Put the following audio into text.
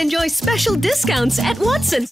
Enjoy special discounts at Watson's.